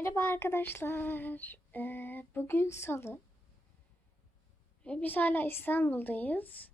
Merhaba arkadaşlar. Ee, bugün salı. Ve biz hala İstanbul'dayız.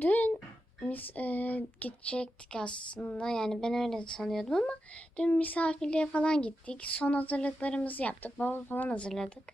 Dün biz e, gidecektik aslında. Yani ben öyle sanıyordum ama dün misafirliğe falan gittik. Son hazırlıklarımızı yaptık. Bavul falan hazırladık.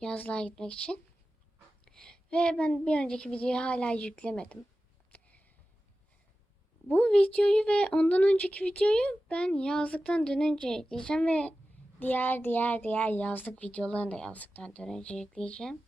Yazlığa gitmek için. Ve ben bir önceki videoyu hala yüklemedim. Bu videoyu ve ondan önceki videoyu ben yazlıktan dönünce yükleyeceğim ve diğer diğer diğer yazlık videolarını da yazlıktan dönünce yükleyeceğim.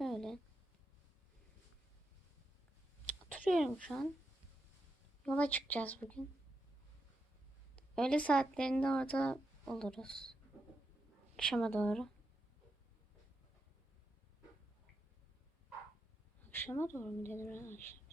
Böyle. Oturuyorum şu an. Yola çıkacağız bugün. Öğle saatlerinde orada oluruz. Akşama doğru. Akşama doğru mu dedim ben akşam.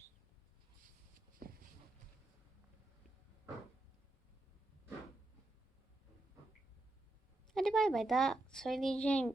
Hadi bay bay. Daha söyleyeceğim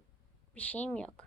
bir şeyim yok.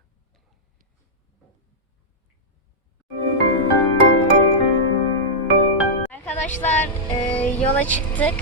Arkadaşlar e, yola çıktık.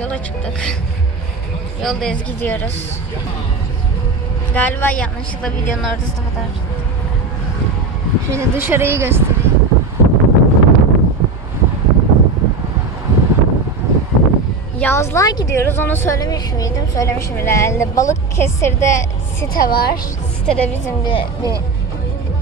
Yola çıktık. Yoldayız gidiyoruz. Galiba yanlışlıkla videonun ortasına kadar. Şöyle dışarıyı göstereyim. Yazlığa gidiyoruz. Onu söylemiş miydim? Söylemişim herhalde. Balıkesir'de site var. Sitede bizim bir, bir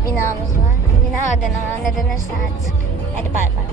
binamız var. Bina denen ama ne denirse artık. Hadi bay bay.